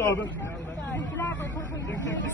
abi.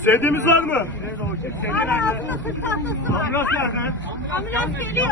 Sevdiğimiz var mı? Hala ağzında sırt tahtası var. Ambulans nerede? Ambulans geliyor.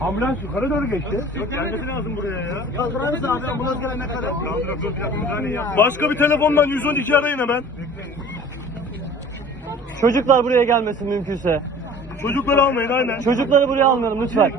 Ambulans yukarı doğru geçti. Gelmesi lazım buraya ya. Kaldırar mısın abi ambulans gelene kadar? Başka bir telefondan 112 arayın hemen. Çocuklar buraya gelmesin mümkünse. Çocukları almayın aynen. Çocukları buraya almayalım lütfen.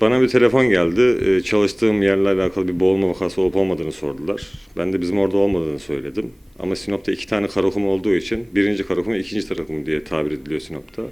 Bana bir telefon geldi. Ee, Çalıştığım yerle alakalı bir boğulma vakası olup olmadığını sordular. Ben de bizim orada olmadığını söyledim. Ama Sinop'ta iki tane karakum olduğu için birinci karakum, ikinci karakum diye tabir ediliyor Sinop'ta.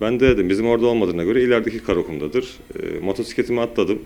Ben de dedim bizim orada olmadığına göre ilerideki karakumdadır. E, motosikletimi atladım.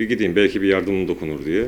Bir gideyim belki bir yardımım dokunur diye.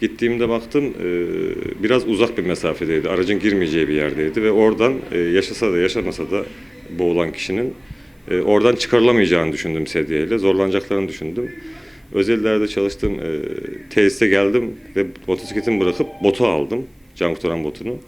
Gittiğimde baktım e, biraz uzak bir mesafedeydi. Aracın girmeyeceği bir yerdeydi ve oradan e, yaşasa da yaşamasa da boğulan kişinin e, oradan çıkarılamayacağını düşündüm sedyeyle. Zorlanacaklarını düşündüm. Özellerde çalıştığım e, tesise geldim ve motosikletimi bırakıp botu aldım. Can kurtaran botunu.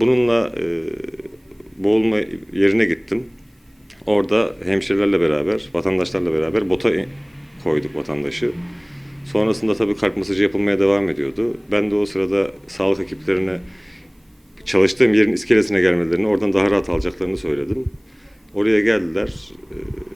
Bununla e, boğulma yerine gittim. Orada hemşirelerle beraber, vatandaşlarla beraber bota koyduk vatandaşı. Sonrasında tabii kalp masajı yapılmaya devam ediyordu. Ben de o sırada sağlık ekiplerine çalıştığım yerin iskelesine gelmelerini, oradan daha rahat alacaklarını söyledim. Oraya geldiler. Ee,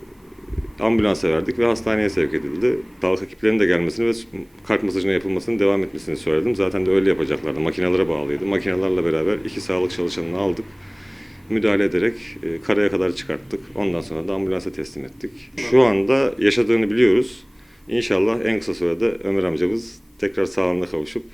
Ambulansa verdik ve hastaneye sevk edildi. Sağlık ekiplerinin de gelmesini ve kalp masajına yapılmasının devam etmesini söyledim. Zaten de öyle yapacaklardı. Makinelere bağlıydı. Makinelerle beraber iki sağlık çalışanını aldık müdahale ederek e, karaya kadar çıkarttık. Ondan sonra da ambulansa teslim ettik. Şu anda yaşadığını biliyoruz. İnşallah en kısa sürede Ömer amcamız tekrar sağlığına kavuşup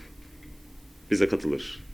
bize katılır.